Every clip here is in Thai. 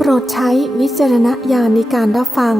โปรดใช้วิจารณญาณในการรับฟัง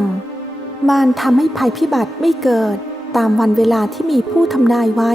มารทำให้ภัยพิบัติไม่เกิด ตามวันเวลาที่มีผู้ทำนายไว้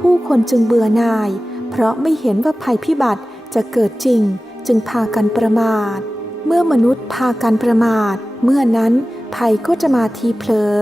ผู้คนจึงเบื่อหน่าย เพราะไม่เห็นว่าภัยพิบัติจะเกิดจริง จึงพากันประมาท เมื่อมนุษย์พากันประมาท เมื่อนั้นภัยก็จะมาทีเผลอ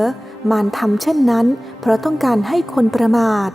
มารทำเช่นนั้น เพราะต้องการให้คนประมาท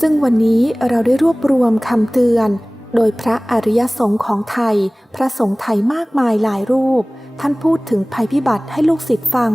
ซึ่งวันนี้เราได้รวบรวมคำเตือน โดยพระอริยสงฆ์ของไทย พระสงฆ์ไทยมากมายหลายรูป ท่านพูดถึงภัยพิบัติให้ลูกศิษย์ฟัง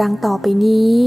ดังต่อไปนี้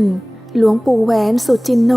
1. หลวงปู่แหวนสุจินโน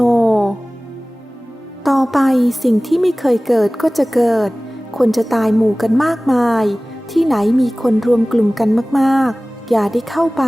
ต่อไปสิ่งที่ไม่เคยเกิดก็จะเกิด คนจะตายหมู่กันมากมาย ที่ไหนมีคนรวมกลุ่มกันมากๆ อย่าได้เข้าไป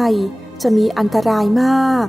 จะมีอันตรายมาก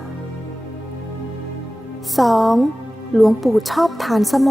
2. หลวงปู่ชอบฐานสโม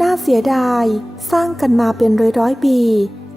น่าเสียดายสร้างกันมาเป็นร้อยร้อยปี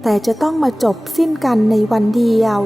แต่จะต้องมาจบสิ้นกันในวันเดียว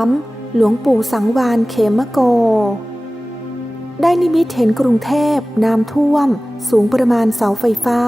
3. หลวงปู่สังวานเขมโก ได้นิมิตเห็นกรุงเทพน้ำท่วม สูงประมาณเสาไฟฟ้า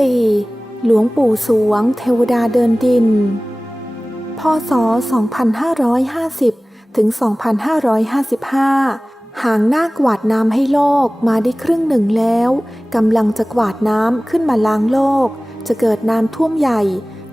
4. หลวงปู่สวง เทวดาเดินดิน พศ 2550 ถึง 2555 หางหน้ากวาดน้ำให้โลกมาได้ครึ่งหนึ่งแล้วกำลังจะกวาดน้ำขึ้นมาล้างโลก จะเกิดน้ำท่วมใหญ่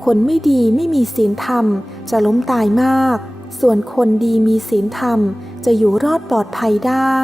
คนไม่ดีไม่มีศีลธรรม จะล้มตายมาก ส่วนคนดีมีศีลธรรม จะอยู่รอดปลอดภัยได้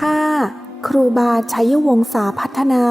5. ครูบาชัยวงศาพัฒนา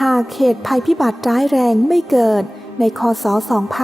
หากเขตภัยพิบัติร้ายแรงไม่เกิด ในคศ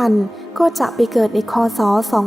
2000 ก็จะไปเกิดในคศ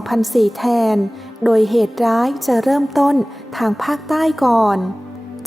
2004 แทน โดยเหตุร้ายจะเริ่มต้นทางภาคใต้ก่อน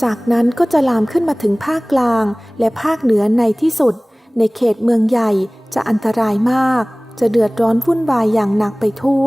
จากนั้นก็จะลามขึ้นมาถึงภาคกลางและภาคเหนือในที่สุด ในเขตเมืองใหญ่จะอันตรายมาก จะเดือดร้อนวุ่นวายอย่างหนักไปทั่ว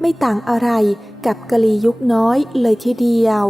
ไม่ต่างอะไรกับกะลียุคน้อยเลยทีเดียว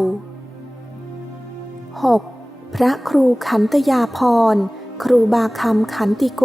6. พระครูขันตยาพร ครูบาคำขันติโก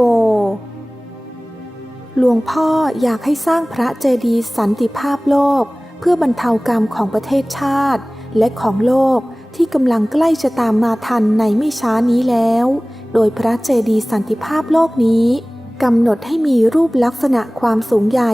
หลวงพ่ออยากให้สร้างพระเจดีย์สันติภาพโลก เพื่อบรรเทากรรมของประเทศชาติ และของโลกที่กำลังใกล้จะตามมาทันในไม่ช้านี้แล้ว โดยพระเจดีย์สันติภาพโลกนี้กำหนดให้มีรูปลักษณะความสูงใหญ่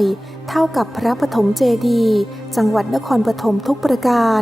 เท่ากับพระปฐมเจดีย์จังหวัดนครปฐมทุกประการ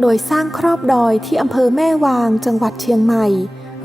โดยสร้างครอบดอยที่อำเภอแม่วางจังหวัดเชียงใหม่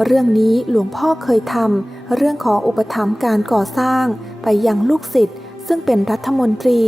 เรื่องนี้หลวงพ่อเคยทำเรื่องขออุปถัมภ์การก่อสร้างไปยังลูกศิษย์ซึ่งเป็นรัฐมนตรี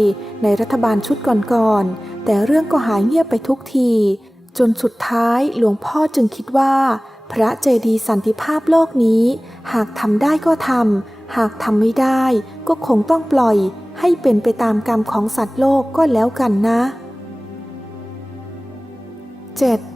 ในรัฐบาลชุดก่อนๆ แต่เรื่องก็หายเงียบไปทุกที จนสุดท้ายหลวงพ่อจึงคิดว่า พระเจดีย์สันติภาพโลกนี้ หากทำได้ก็ทำหากทำไม่ได้ ก็คงต้องปล่อยให้เป็นไปตามกรรมของสัตว์โลกก็แล้วกันนะ 7.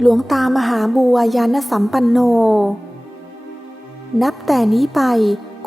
หลวงตามหาบัวยานสัมปันโน นับแต่นี้ไป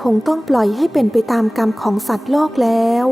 คงต้องปล่อยให้เป็นไปตามกรรมของสัตว์โลกแล้ว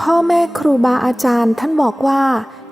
พ่อแม่ครูบาอาจารย์ท่านบอกว่า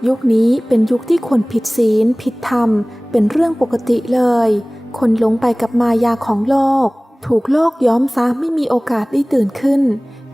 ยุคนี้เป็นยุคที่คนผิดศีล ผิดธรรม เป็นเรื่องปกติเลย คนหลงไปกับมายาของโลก ถูกโลกย้อมซะไม่มีโอกาสได้ตื่นขึ้น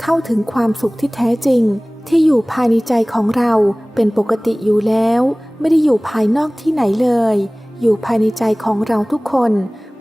เข้าถึงความสุขที่แท้จริง ที่อยู่ภายในใจของเราเป็นปกติอยู่แล้ว ไม่ได้อยู่ภายนอกที่ไหนเลย อยู่ภายในใจของเราทุกคน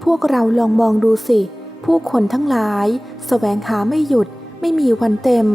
พวกเราลองมองดูสิ ผู้คนทั้งหลายแสวงหาไม่หยุด ไม่มีวันเต็ม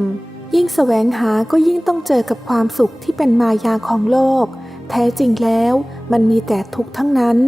ยิ่งแสวงหาก็ยิ่งต้องเจอกับความสุขที่เป็นมายาของโลก แท้จริงแล้วมันมีแต่ทุกข์ทั้งนั้น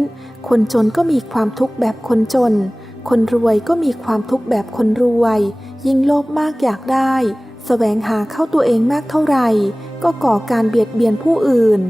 คนจนก็มีความทุกข์แบบคนจน คนรวยก็มีความทุกข์แบบคนรวย ยิ่งโลภมากอยากได้ แสวงหาเข้าตัวเองมากเท่าไหร่ ก็ก่อการเบียดเบียนผู้อื่น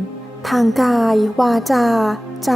ทางกาย วาจา ใจ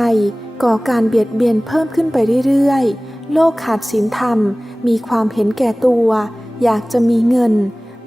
ก่อการเบียดเบียนเพิ่มขึ้นไปเรื่อยๆ โลกขาดศีลธรรม มีความเห็นแก่ตัว อยากจะมีเงิน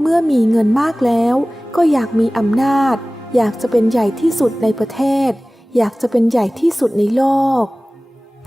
เมื่อมีเงินมากแล้ว ก็อยากมีอำนาจ อยากจะเป็นใหญ่ที่สุดในประเทศ อยากจะเป็นใหญ่ที่สุดในโลก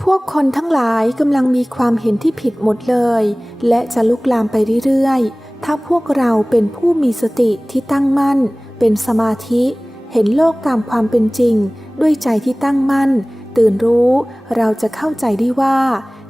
พวกคนทั้งหลายกำลังมีความเห็นที่ผิดหมดเลย และจะลุกลามไปเรื่อยๆ ถ้าพวกเราเป็นผู้มีสติที่ตั้งมั่น เป็นสมาธิ เห็นโลกตามความเป็นจริง ด้วยใจที่ตั้งมั่น ตื่นรู้ เราจะเข้าใจได้ว่า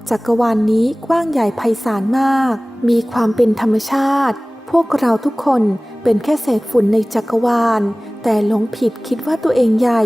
จักรวาลนนี้กว้างใหญ่ไพศาลมาก มีความเป็นธรรมชาติ พวกเราทุกคนเป็นแค่เศษฝุ่นในจักรวาล แต่หลงผิดคิดว่าตัวเองใหญ่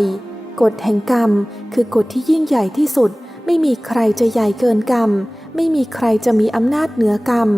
กฎแห่งกรรม คือกฎที่ยิ่งใหญ่ที่สุด ไม่มีใครจะใหญ่เกินกรรม ไม่มีใครจะมีอำนาจเหนือกรรม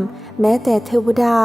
แม้แต่เทวดา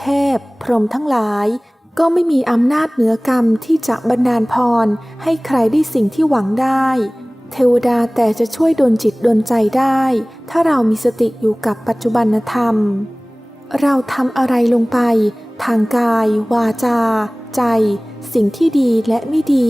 เทพ พรหมทั้งหลาย ก็ไม่มีอำนาจเหนือกรรมที่จะบันดาลพร ให้ใครได้สิ่งที่หวังได้ เทวดาแต่จะช่วยดลจิตดลใจได้ ถ้าเรามีสติอยู่กับปัจจุบันธรรม เราทำอะไรลงไป ทางกาย วาจา ใจ สิ่งที่ดีและไม่ดี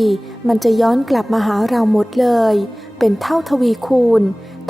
มันจะย้อนกลับมาหาเราหมดเลย เป็นเท่าทวีคูณ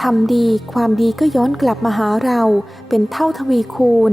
ทำดีความดีก็ย้อนกลับมาหาเราเป็นเท่าทวีคูณ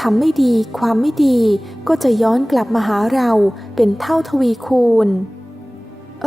ทำไม่ดีความไม่ดีก็จะย้อนกลับมาหาเราเป็นเท่าทวีคูณ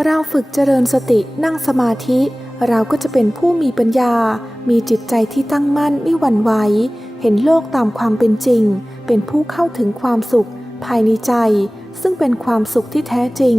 เราฝึกเจริญสตินั่งสมาธิ เราก็จะเป็นผู้มีปัญญา มีจิตใจที่ตั้งมั่นไม่หวั่นไหว เห็นโลกตามความเป็นจริง เป็นผู้เข้าถึงความสุข ภายในใจ ซึ่งเป็นความสุขที่แท้จริง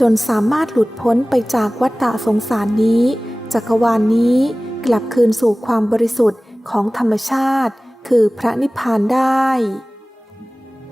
จนสามารถหลุดพ้นไปจากวัฏฏะสงสารนี้ จักรวาลนนี้ กลับคืนสู่ความบริสุทธิ์ของธรรมชาติ คือพระนิพพานได้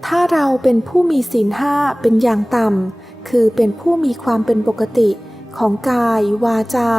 ถ้าเราเป็นผู้มีศีลห้าเป็นอย่างต่ำคือเป็นผู้มีความเป็นปกติของกาย วาจา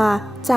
ใจ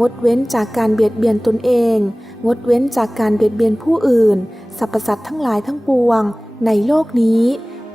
งดเว้นจากการเบียดเบียนตนเอง งดเว้นจากการเบียดเบียนผู้อื่นสรรพสัตว์ทั้งหลายทั้งปวง ในโลกนี้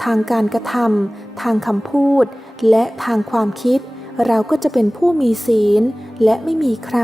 ทางการกระทำทางคำพูด และทางความคิด เราก็จะเป็นผู้มีศีล และไม่มีใคร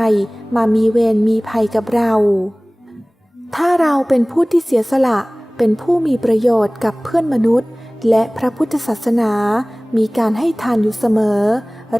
มามีเวรมีภัยกับเรา ถ้าเราเป็นผู้ที่เสียสละเป็นผู้มีประโยชน์กับเพื่อนมนุษย์ และพระพุทธศาสนา มีการให้ทานอยู่เสมอ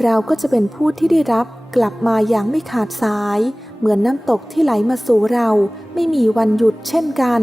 เราก็จะเป็นผู้ที่ได้รับกลับมาอย่างไม่ขาดสาย เหมือนน้ำตกที่ไหลมาสู่เรา ไม่มีวันหยุดเช่นกัน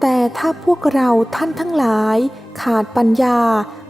แต่ถ้าพวกเราท่านทั้งหลายขาดปัญญา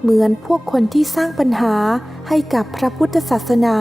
เหมือนพวกคนที่สร้างปัญหาให้กับพระพุทธศาสนา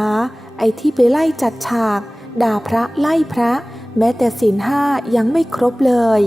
ไอ้ที่ไปไล่จัดฉาก ด่าพระไล่พระ แม้แต่ศีลห้ายังไม่ครบเลย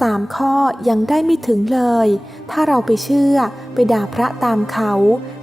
สามข้อยังได้ไม่ถึงเลย ถ้าเราไปเชื่อไปด่าพระตามเขา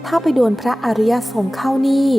ถ้าไปโดนพระอริยสงฆ์เข้านี่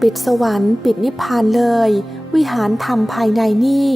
ปิดสวรรค์ ปิดนิพพานเลย วิหารธรรมภายในนี่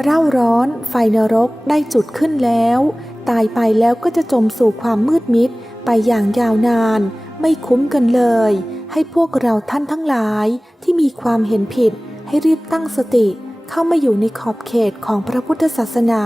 เร่าร้อนไฟนรกได้จุดขึ้นแล้ว ตายไปแล้วก็จะจมสู่ความมืดมิดไปอย่างยาวนาน ไม่คุ้มกันเลย ให้พวกเราท่านทั้งหลายที่มีความเห็นผิด ให้รีบตั้งสติ เข้ามาอยู่ในขอบเขตของพระพุทธศาสนา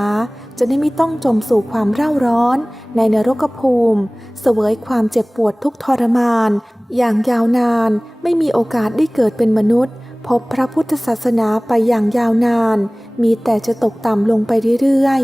จะได้ไม่ต้องจมสู่ความเร่าร้อน ในนรกภูมิ เสวยความเจ็บปวดทุกทรมาน อย่างยาวนานไม่มีโอกาสได้เกิดเป็นมนุษย์ พบพระพุทธศาสนาไปอย่างยาวนาน มีแต่จะตกต่ำลงไปเรื่อย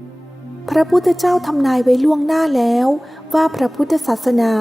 ๆ พระพุทธเจ้าทำนายไว้ล่วงหน้าแล้ว ว่าพระพุทธศาสนา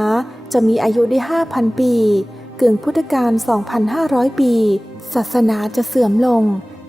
จะมีอายุได้ 5,000 ปี เกื่องพุทธกาล 2,500 ปี ศาสนาจะเสื่อมลง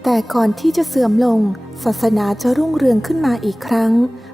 แต่ก่อนที่จะเสื่อมลง ศาสนาจะรุ่งเรืองขึ้นมาอีกครั้ง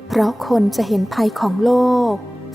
เพราะคนจะเห็นภัยของโลก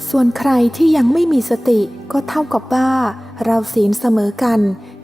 ส่วนใครที่ยังไม่มีสติก็เท่ากับว่า เราศีลเสมอกัน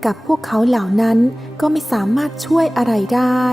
กับพวกเขาเหล่านั้นก็ไม่สามารถช่วยอะไรได้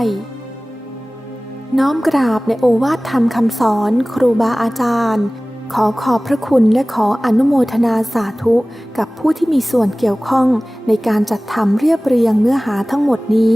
น้อมกราบในโอวาทธรรมคำสอนครูบาอาจารย์ ขอขอบพระคุณและขออนุโมทนาสาธุกับผู้ที่มีส่วนเกี่ยวข้องในการจัดทำเรียบเรียงเนื้อหาทั้งหมดนี้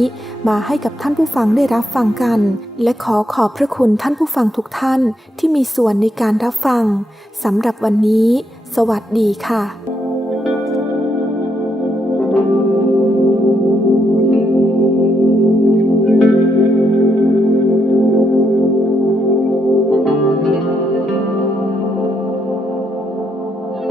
มาให้กับท่านผู้ฟังได้รับฟังกัน และขอขอบพระคุณท่านผู้ฟังทุกท่านที่มีส่วนในการรับฟังสำหรับวันนี้ สวัสดีค่ะ thank you